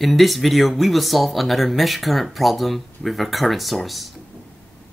In this video, we will solve another mesh current problem with a current source.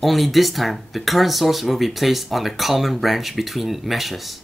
Only this time, the current source will be placed on the common branch between meshes.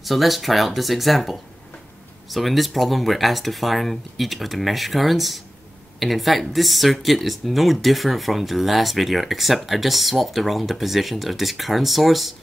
So let's try out this example. So in this problem, we're asked to find each of the mesh currents. And in fact, this circuit is no different from the last video, except I just swapped around the positions of this current source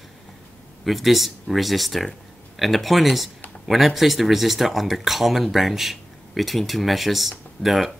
with this resistor. And the point is, when I place the resistor on the common branch between two meshes, the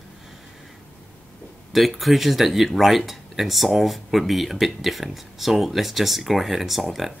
the equations that you'd write and solve would be a bit different. So let's just go ahead and solve that.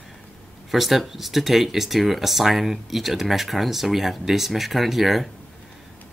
First step to take is to assign each of the mesh currents. So we have this mesh current here,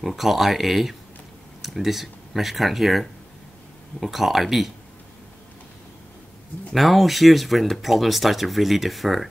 we'll call IA. This mesh current here, we'll call IB. Now here's when the problem starts to really differ.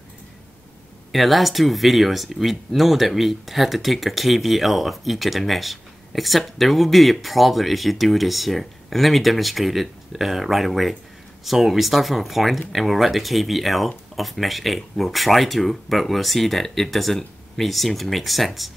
In the last two videos, we know that we had to take a KVL of each of the mesh, except there will be a problem if you do this here, and let me demonstrate it uh, right away. So we start from a point and we'll write the KVL of mesh A. We'll try to, but we'll see that it doesn't seem to make sense.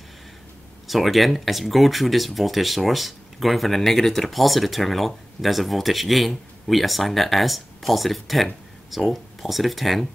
So again, as you go through this voltage source, going from the negative to the positive terminal, there's a voltage gain, we assign that as positive 10. So positive 10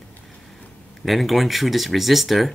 then going through this resistor,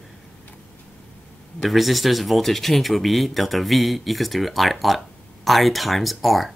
the resistor's voltage change will be delta V equals to I, I, I times R.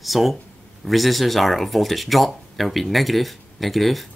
So resistors are a voltage drop, that will be negative, negative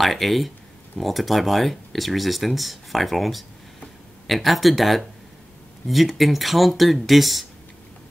IA multiplied by its resistance, 5 ohms. And after that, you'd encounter this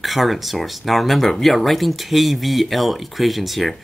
current source. Now remember, we are writing KVL equations here.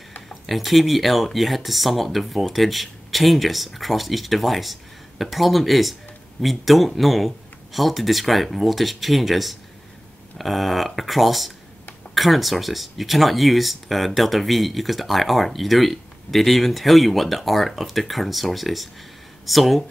And KVL, you had to sum up the voltage changes across each device. The problem is we don't know how to describe voltage changes uh, across current sources. You cannot use uh, delta V equals to IR. You do, they didn't even tell you what the R of the current source is. So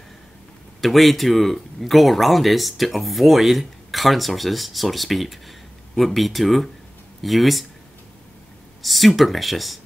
the way to go around this to avoid current sources, so to speak, would be to use super meshes.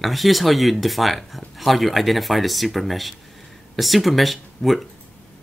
Now here's how you define, how you identify the super mesh. The super mesh would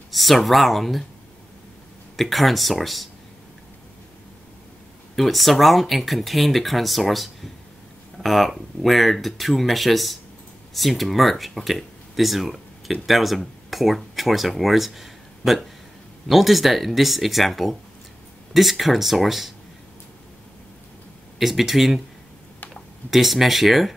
surround the current source. It would surround and contain the current source uh, where the two meshes seem to merge. Okay, this is okay, that was a poor choice of words, but notice that in this example, this current source is between this mesh here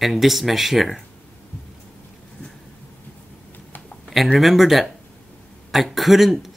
and this mesh here. And remember that I couldn't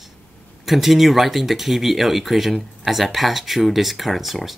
continue writing the KVL equation as I pass through this current source.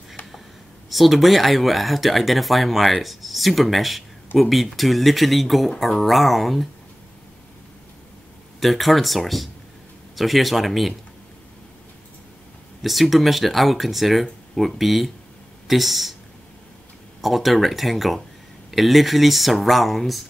So the way I would have to identify my super mesh would be to literally go around the current source. So here's what I mean. The super mesh that I would consider would be this outer rectangle it literally surrounds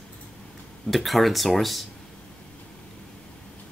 the current source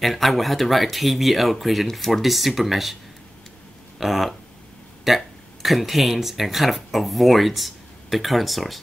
and I will have to write a KVL equation for this super mesh uh, that contains and kind of avoids the current source.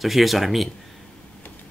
So here's what I mean.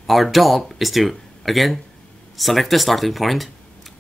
Our job is to, again, select the starting point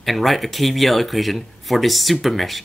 and write a KVL equation for this super mesh.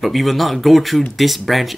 But we will not go through this branch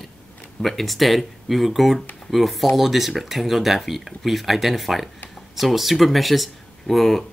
but instead we will go we will follow this rectangle that we, we've identified. So super meshes will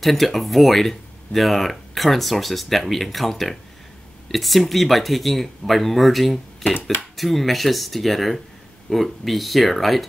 tend to avoid the current sources that we encounter. It's simply by taking by merging okay the two meshes together will be here, right?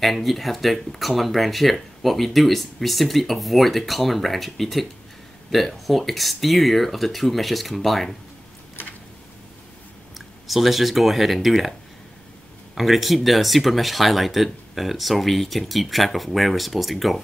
And you'd have the common branch here. What we do is we simply avoid the common branch. We take the whole exterior of the two meshes combined so let's just go ahead and do that. I'm going to keep the super mesh highlighted uh, so we can keep track of where we're supposed to go.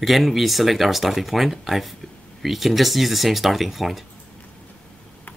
Again, we select our starting point. I've, we can just use the same starting point.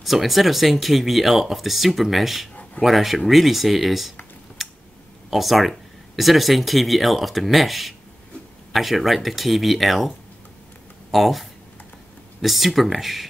So instead of saying KVL of the super mesh, what I should really say is, oh sorry, instead of saying KVL of the mesh, I should write the KVL of the super mesh.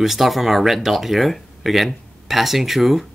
We start from our red dot here, again, passing through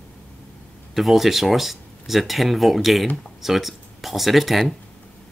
the voltage source. It's a 10 volt gain, so it's positive 10,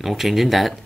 no change in that.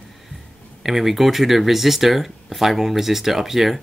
And when we go through the resistor, the 5 ohm resistor up here,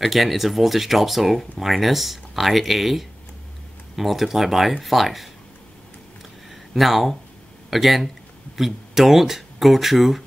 again it's a voltage drop so minus IA multiplied by 5. Now, again, we don't go through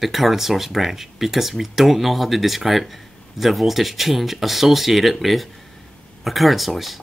the current source branch because we don't know how to describe the voltage change associated with a current source.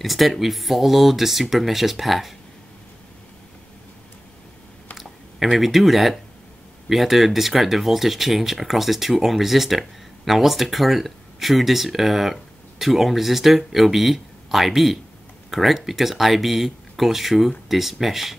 Instead, we follow the super mesh's path. And when we do that, we have to describe the voltage change across this 2 ohm resistor. Now what's the current through this uh, 2 ohm resistor? It will be IB, correct? Because IB goes through this mesh.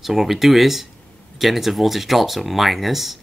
So what we do is, again it's a voltage drop, so minus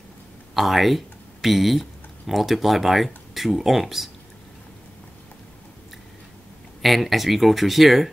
IB multiplied by 2 ohms. And as we go through here,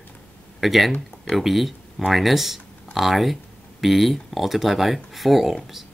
again, it will be minus IB multiplied by 4 ohms.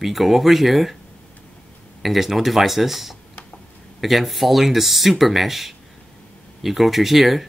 We go over here, and there's no devices. Again, following the super mesh, you go through here,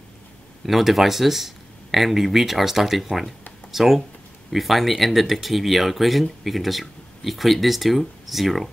no devices, and we reach our starting point. So, we finally ended the KVL equation. We can just equate this to 0.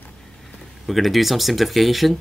We're going to do some simplification.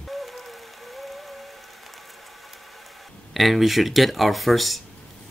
And we should get our first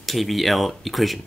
KVL equation.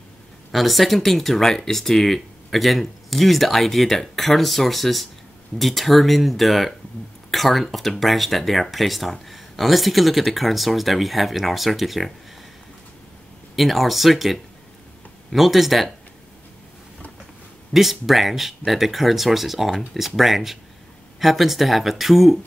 Now the second thing to write is to, again, use the idea that current sources determine the current of the branch that they are placed on. Now let's take a look at the current source that we have in our circuit here. In our circuit, notice that this branch that the current source is on, this branch, happens to have a 2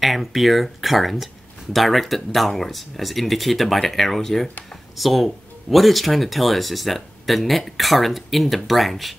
ampere current directed downwards as indicated by the arrow here. So what it's trying to tell us is that the net current in the branch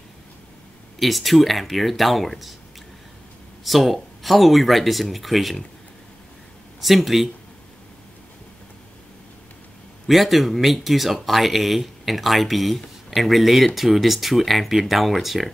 is 2 ampere downwards. So how will we write this in an equation? Simply, we have to make use of IA and IB and relate it to this 2 ampere downwards here.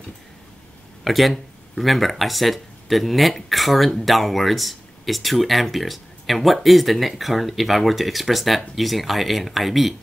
Again, remember I said the net current downwards is 2 amperes. And what is the net current if I were to express that using IA and IB?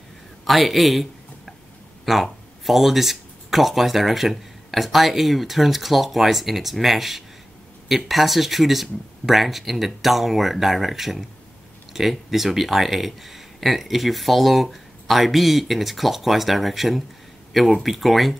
IA, now follow this clockwise direction, as IA turns clockwise in its mesh, it passes through this branch in the downward direction. Okay, this will be IA. And if you follow IB in its clockwise direction, it will be going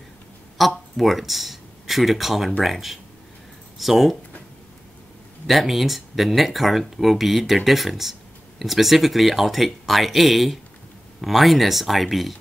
upwards through the common branch. So that means the net current will be their difference. And specifically, I'll take IA minus IB.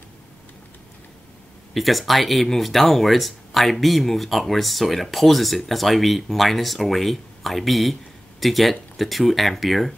Because IA moves downwards, IB moves upwards, so it opposes it. That's why we minus away IB to get the 2 ampere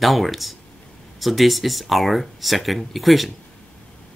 downwards. So this is our second equation.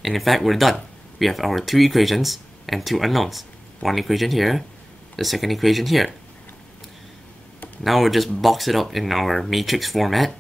And in fact, we're done. We have our two equations and two unknowns. One equation here, the second equation here. Now we'll just box it up in our matrix format.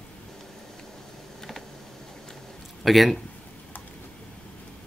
Again,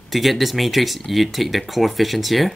to get this matrix, you take the coefficients here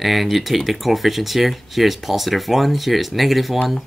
and you take the coefficients here. Here is positive 1, here is negative 1.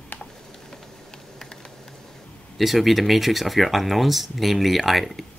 This will be the matrix of your unknowns, namely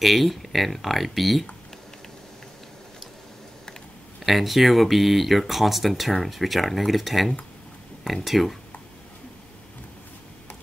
IA and IB. And here will be your constant terms, which are negative 10 and 2.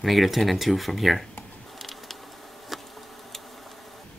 Negative 10 and 2 from here.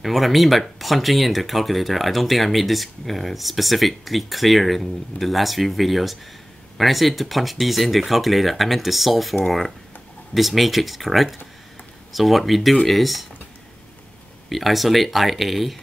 And what I mean by punching into calculator, I don't think I made this uh, specifically clear in the last few videos. When I say to punch these into calculator, I meant to solve for this matrix, correct? So what we do is, we isolate IA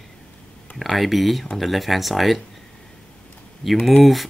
and IB on the left hand side. You move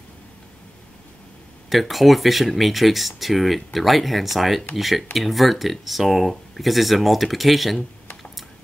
the coefficient matrix to the right hand side, you should invert it. So because it's a multiplication,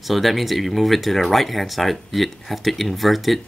so that means if you move it to the right hand side, you have to invert it.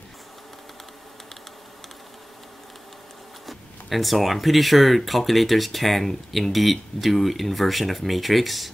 And so I'm pretty sure calculators can indeed do inversion of matrix,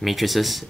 matrices.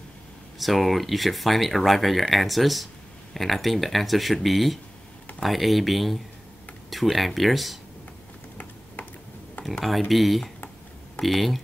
So you should finally arrive at your answers. And I think the answer should be IA being 2 amperes and IB being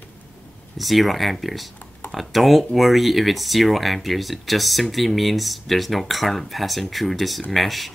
0 amperes. Uh, don't worry if it's 0 amperes, it just simply means there's no current passing through this mesh,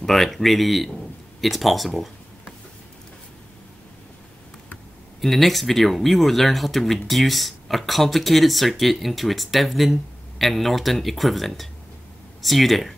but really it's possible. In the next video, we will learn how to reduce a complicated circuit into its Thevenin and Norton equivalent. See you there.